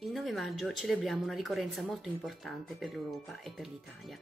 Il 9 maggio celebriamo una ricorrenza molto importante per l'Europa e per l'Italia,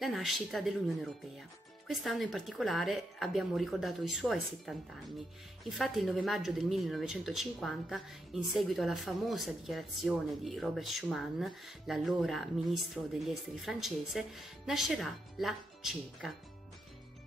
la nascita dell'Unione Europea. Quest'anno in particolare abbiamo ricordato i suoi 70 anni. Infatti il 9 maggio del 1950, in seguito alla famosa dichiarazione di Robert Schuman, l'allora ministro degli esteri francese, nascerà la CECA,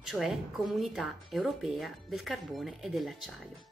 cioè Comunità Europea del Carbone e dell'Acciaio.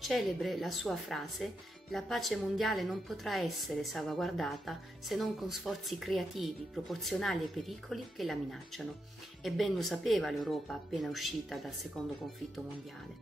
Celebre la sua frase la pace mondiale non potrà essere salvaguardata se non con sforzi creativi, proporzionali ai pericoli che la minacciano. E ben lo sapeva l'Europa appena uscita dal secondo conflitto mondiale.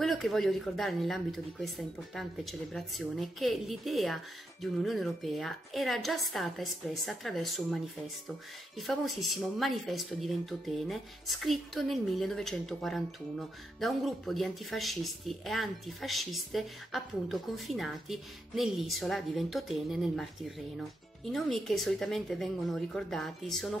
Quello che voglio ricordare nell'ambito di questa importante celebrazione è che l'idea di un'Unione Europea era già stata espressa attraverso un manifesto, il famosissimo Manifesto di Ventotene, scritto nel 1941 da un gruppo di antifascisti e antifasciste appunto confinati nell'isola di Ventotene nel Mar Tirreno. I nomi che solitamente vengono ricordati sono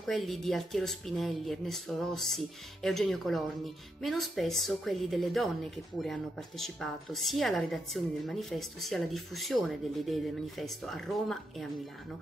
quelli di Altiero Spinelli, Ernesto Rossi e Eugenio Colorni, meno spesso quelli delle donne che pure hanno partecipato sia alla redazione del manifesto sia alla diffusione delle idee del manifesto a Roma e a Milano.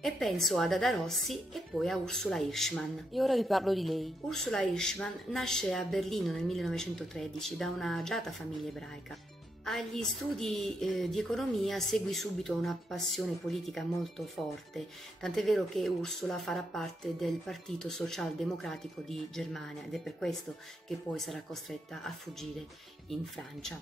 E penso ad Ada Rossi e poi a Ursula Hirschman. E ora vi parlo di lei. Ursula Hirschman nasce a Berlino nel 1913 da una agiata famiglia ebraica. Agli studi eh, di economia seguì subito una passione politica molto forte, tant'è vero che Ursula farà parte del Partito Socialdemocratico di Germania ed è per questo che poi sarà costretta a fuggire in Francia.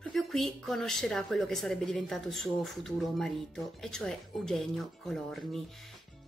Proprio qui conoscerà quello che sarebbe diventato il suo futuro marito, e cioè Eugenio Colorni.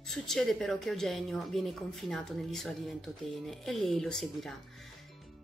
Succede però che Eugenio viene confinato nell'isola di Ventotene e lei lo seguirà.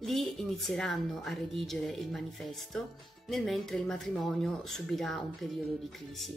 Lì inizieranno a redigere il manifesto, nel mentre il matrimonio subirà un periodo di crisi.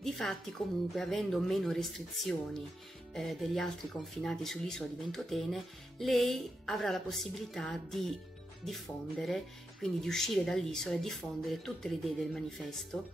Difatti, comunque, avendo meno restrizioni eh, degli altri confinati sull'isola di Ventotene, lei avrà la possibilità di diffondere, quindi di uscire dall'isola e diffondere tutte le idee del manifesto.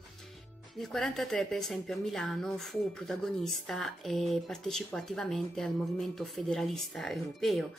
Nel 1943, per esempio, a Milano fu protagonista e partecipò attivamente al movimento federalista europeo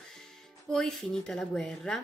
poi, finita la guerra,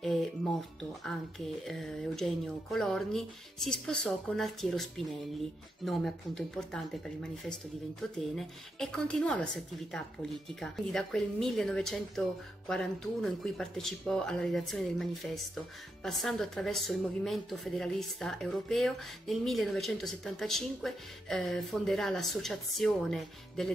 e morto anche eh, Eugenio Colorni, si sposò con Altiero Spinelli, nome appunto importante per il manifesto di Ventotene, e continuò la sua attività politica. Quindi da quel 1941 in cui partecipò alla redazione del manifesto, passando attraverso il movimento federalista europeo, nel 1975 eh, fonderà l'Associazione delle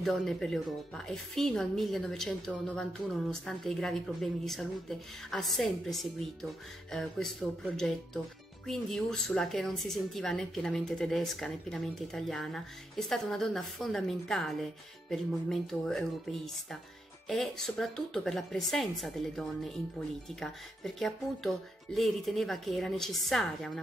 donne per l'Europa e fino al 1991, nonostante i gravi problemi di salute, ha sempre seguito seguito eh, questo progetto. Quindi Ursula, che non si sentiva né pienamente tedesca né pienamente italiana, è stata una donna fondamentale per il movimento europeista e soprattutto per la presenza delle donne in politica, perché appunto lei riteneva che era necessaria una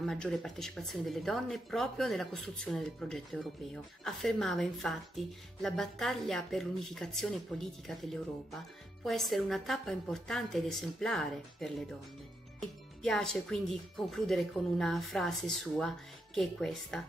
maggiore partecipazione delle donne proprio nella costruzione del progetto europeo. Affermava infatti la battaglia per l'unificazione politica dell'Europa può essere una tappa importante ed esemplare per le donne. Mi piace quindi concludere con una frase sua che è questa.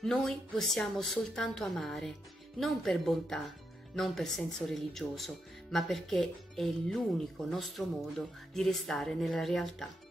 Noi possiamo soltanto amare, non per bontà, non per senso religioso, ma perché è l'unico nostro modo di restare nella realtà.